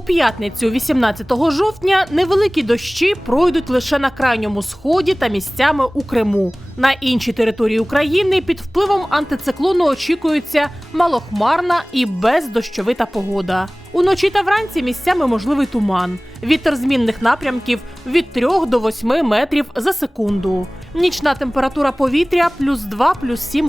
п'ятницю, 18 жовтня, невеликі дощі пройдуть лише на крайньому сході та місцями у Криму. На іншій території України під впливом антициклону очікується малохмарна і бездощовита погода. Уночі та вранці місцями можливий туман. Вітер змінних напрямків від 3 до 8 метрів за секунду. Нічна температура повітря плюс 2, плюс 7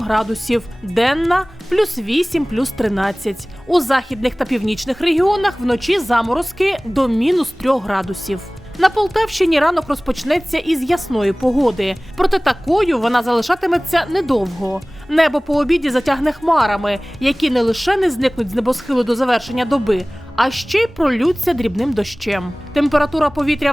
градусів. Денна плюс 8, плюс 13. У західних та північних регіонах вночі заморозки до мінус 3 градусів. На Полтавщині ранок розпочнеться із ясної погоди, проте такою вона залишатиметься недовго. Небо по обіді затягне хмарами, які не лише не зникнуть з небосхилу до завершення доби, а ще й пролються дрібним дощем. Температура повітря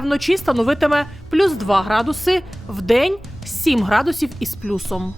вночі становитиме плюс 2 градуси, вдень 7 градусів із плюсом.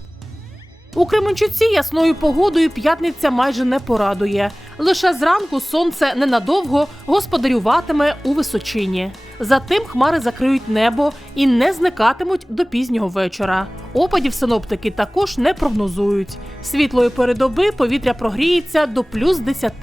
У Кременчуці ясною погодою п'ятниця майже не порадує. Лише зранку сонце ненадовго господарюватиме у височині. Затим хмари закриють небо і не зникатимуть до пізнього вечора. Опадів синоптики також не прогнозують. Світлої передоби повітря прогріється до плюс 10.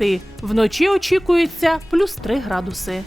Вночі очікується плюс 3 градуси.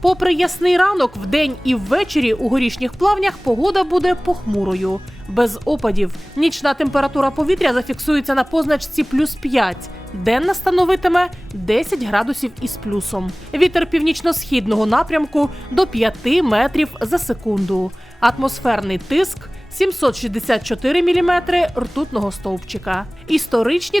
Попри ясний ранок, вдень і ввечері у горішніх плавнях погода буде похмурою, без опадів. Нічна температура повітря зафіксується на позначці плюс 5. Денна становитиме 10 градусів із плюсом. Вітер північно-східного напрямку до 5 метрів за секунду. Атмосферний тиск 764 міліметри ртутного стовпчика. Історичні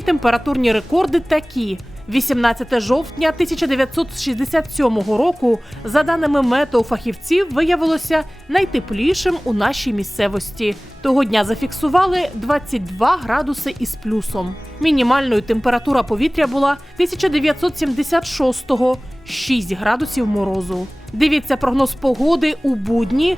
температурні рекорди такі. 18 жовтня 1967 року, за даними метеофахівців, виявилося найтеплішим у нашій місцевості. Того дня зафіксували 22 градуси із плюсом. Мінімальною температура повітря була 1976-го – 6 градусів морозу. Дивіться прогноз погоди у будні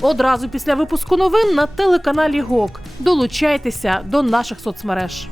одразу після випуску новин на телеканалі ГОК. Долучайтеся до наших соцмереж.